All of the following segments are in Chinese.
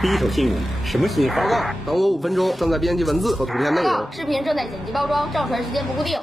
第一手新闻，什么新闻？报告，等我五分钟，正在编辑文字和图片内容。视频正在剪辑包装，上传时间不固定。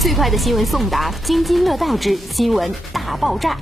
最快的新闻送达，津津乐道之新闻大爆炸。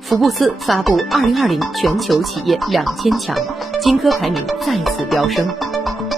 福布斯发布二零二零全球企业两千强，金科排名再次飙升。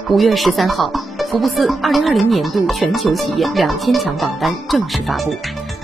五月十三号，福布斯二零二零年度全球企业两千强榜单正式发布。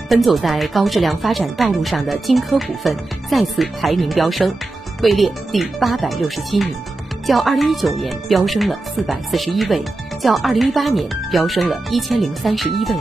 奔走在高质量发展道路上的金科股份再次排名飙升，位列第八百六十七名，较二零一九年飙升了四百四十一位，较二零一八年飙升了一千零三十一位。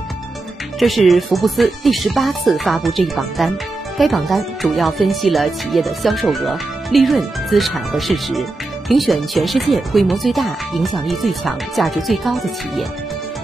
这是福布斯第十八次发布这一榜单。该榜单主要分析了企业的销售额、利润、资产和市值，评选全世界规模最大、影响力最强、价值最高的企业。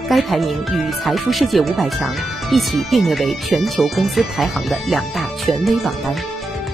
该排名与财富世界五百强一起并列为全球公司排行的两大权威榜单。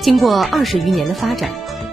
经过二十余年的发展，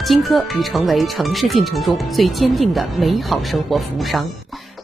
金科已成为城市进程中最坚定的美好生活服务商，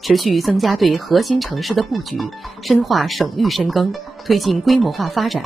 持续增加对核心城市的布局，深化省域深耕，推进规模化发展。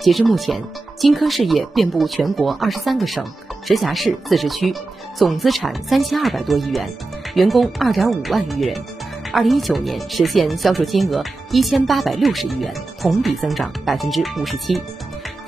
截至目前，金科事业遍布全国二十三个省、直辖市、自治区，总资产三千二百多亿元，员工二点五万余人。二零一九年实现销售金额一千八百六十亿元，同比增长百分之五十七；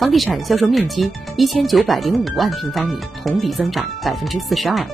房地产销售面积一千九百零五万平方米，同比增长百分之四十二，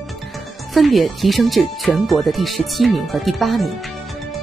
分别提升至全国的第十七名和第八名。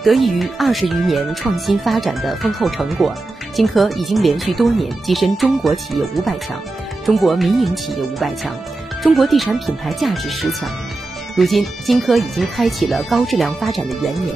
得益于二十余年创新发展的丰厚成果。金科已经连续多年跻身中国企业五百强、中国民营企业五百强、中国地产品牌价值十强。如今，金科已经开启了高质量发展的元年，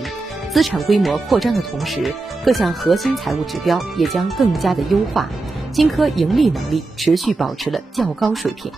资产规模扩张的同时，各项核心财务指标也将更加的优化。金科盈利能力持续保持了较高水平。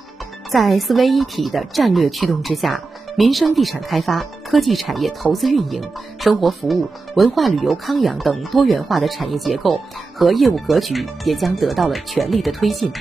在四位一体的战略驱动之下，民生地产开发。科技产业投资运营、生活服务、文化旅游康养等多元化的产业结构和业务格局也将得到了全力的推进，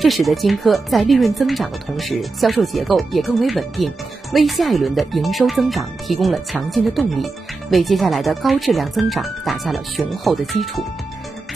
这使得金科在利润增长的同时，销售结构也更为稳定，为下一轮的营收增长提供了强劲的动力，为接下来的高质量增长打下了雄厚的基础。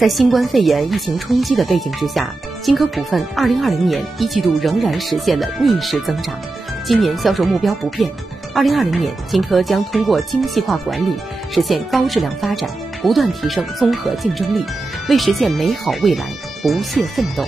在新冠肺炎疫情冲击的背景之下，金科股份二零二零年一季度仍然实现了逆势增长，今年销售目标不变。二零二零年，金科将通过精细化管理，实现高质量发展，不断提升综合竞争力，为实现美好未来不懈奋斗。